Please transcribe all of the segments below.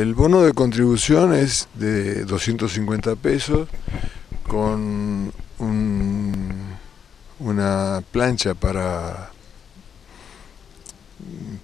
El bono de contribución es de 250 pesos con una plancha para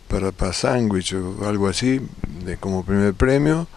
para, sándwich o algo así, de, como primer premio,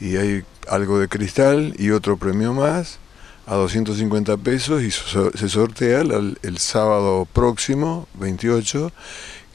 y hay algo de cristal y otro premio más a 250 pesos y se sortea el, sábado próximo, 28,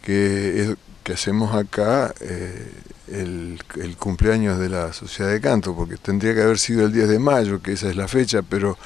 que, que hacemos acá eh, el, el, cumpleaños de la Sociedad de Canto, porque tendría que haber sido el 10 de mayo, que esa es la fecha, pero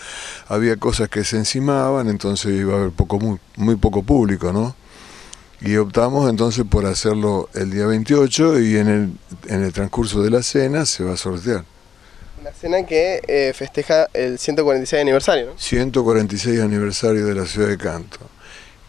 había cosas que se encimaban, entonces iba a haber poco, muy, muy poco público, ¿no? Y optamos entonces por hacerlo el día 28 y en el, en el transcurso de la cena se va a sortear. Una cena que eh, festeja el 146 aniversario, ¿no? 146 aniversario de la ciudad de Canto,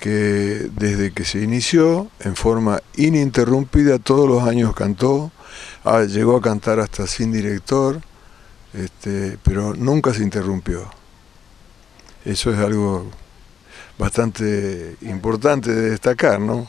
que desde que se inició en forma ininterrumpida todos los años cantó, ah, llegó a cantar hasta sin director, este, pero nunca se interrumpió. Eso es algo bastante importante de destacar, ¿no?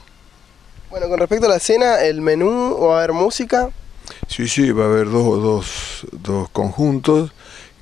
Bueno, con respecto a la cena, el menú, ¿va a haber música? Sí, sí, va a haber dos, dos, dos conjuntos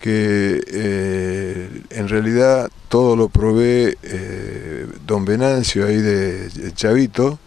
que eh, en realidad todo lo provee eh, don Venancio ahí de Chavito,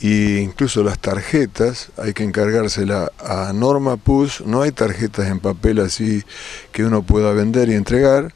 e incluso las tarjetas hay que encargársela a Norma Pus, no hay tarjetas en papel así que uno pueda vender y entregar,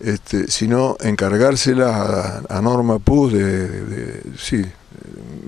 este, sino encargársela a, Norma Puz de, sí,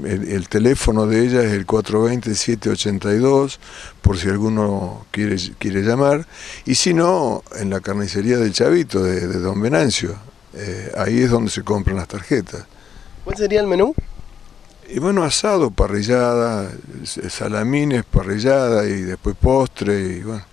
el, teléfono de ella es el 420-782, por si alguno quiere, quiere llamar, y si no, en la carnicería del Chavito de, Don Venancio, eh, ahí es donde se compran las tarjetas. ¿Cuál sería el menú? Y bueno, asado, parrillada, salamines, parrillada y después postre y bueno.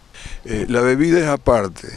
Eh, la bebida es aparte,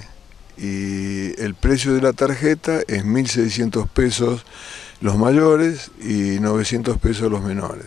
y el precio de la tarjeta es 1.600 pesos los mayores y 900 pesos los menores.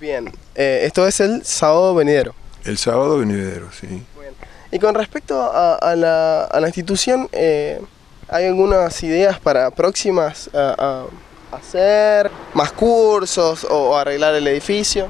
Bien, eh, esto es el sábado venidero. El sábado venidero, sí. Y con respecto a, la, institución, eh, ¿hay algunas ideas para próximas a, hacer? ¿Más cursos o arreglar el edificio?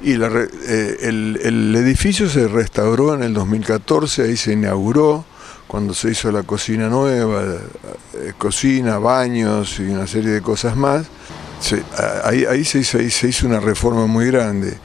Y eh, el, el, edificio se restauró en el 2014, ahí se inauguró cuando se hizo la cocina nueva, eh, cocina, baños y una serie de cosas más, ahí, se, hizo, una reforma muy grande.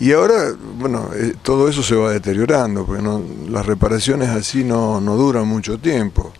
Y ahora, bueno, eh, todo eso se va deteriorando, porque las reparaciones así no, duran mucho tiempo.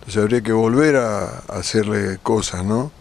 Entonces habría que volver a, hacerle cosas, ¿no?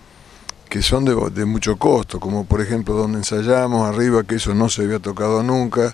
que son de, de, mucho costo, como por ejemplo donde ensayamos arriba, que eso no se había tocado nunca,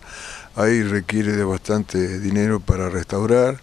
ahí requiere de bastante dinero para restaurar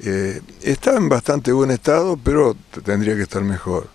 eh, está en bastante buen estado, pero tendría que estar mejor.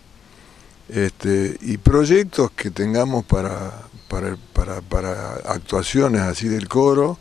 Este, y proyectos que tengamos para, para, para, actuaciones así del coro,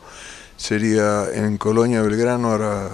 sería en Colonia Belgrano, ahora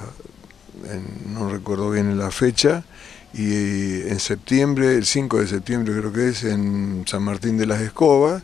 no recuerdo bien la fecha, y en septiembre, el 5 de septiembre creo que es, en San Martín de las Escobas,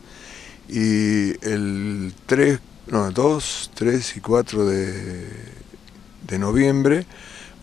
y el 3, no, 2, 3 y 4 de, de noviembre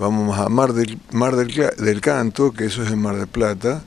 vamos a Mar del, Mar del, Canto, que eso es en Mar del Plata,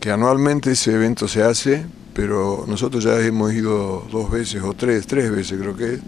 que anualmente ese evento se hace, pero nosotros ya hemos ido dos veces o tres, tres veces creo que es.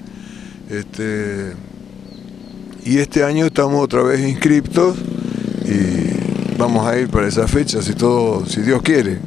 Este, y este año estamos otra vez inscriptos y vamos a ir para esa fecha, si todo, si Dios quiere.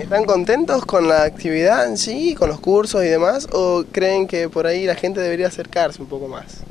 ¿Están contentos con la actividad en sí, con los cursos y demás, o creen que por ahí la gente debería acercarse un poco más?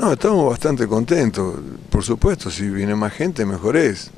No, estamos bastante contentos. Por supuesto, si viene más gente, mejor es.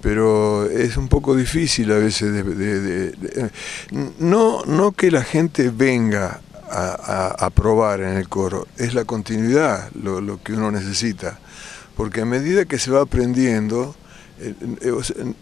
Pero es un poco difícil a veces de, no, no que la gente venga a, probar en el coro, es la continuidad lo, que uno necesita. Porque a medida que se va aprendiendo, eh, eh,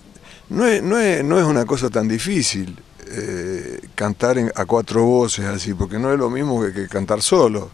no, es, no, es, no es una cosa tan difícil. Eh, cantar a cuatro voces así, porque no es lo mismo que cantar solo.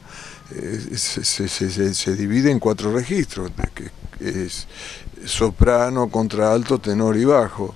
Se, divide en cuatro registros, que es soprano, contralto, tenor y bajo.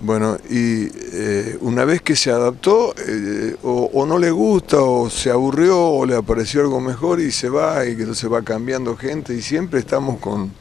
Bueno, y eh, una vez que se adaptó, eh, o, no le gusta, o se aburrió, o le apareció algo mejor y se va, y entonces va cambiando gente, y siempre estamos con,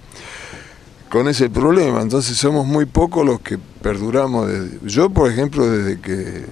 con ese problema. Entonces somos muy pocos los que perduramos. yo, por ejemplo, desde que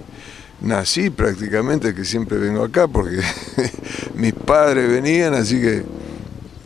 nací prácticamente, que siempre vengo acá, porque mis padres venían, así que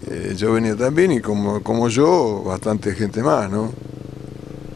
eh, yo venía también y como, como yo, bastante gente más, ¿no?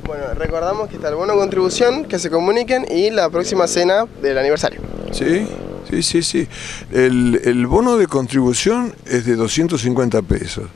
Bueno, recordamos que está el bono contribución, que se comuniquen y la próxima cena del aniversario. Sí, sí, sí, sí. El, el bono de contribución es de 250 pesos.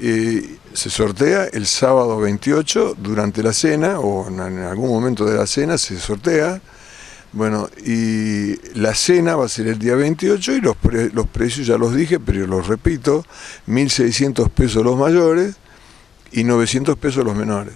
Y se sortea el sábado 28 durante la cena o en algún momento de la cena se sortea. Bueno, y la cena va a ser el día 28 y los, los precios ya los dije, pero los repito, 1.600 pesos los mayores y 900 pesos los menores.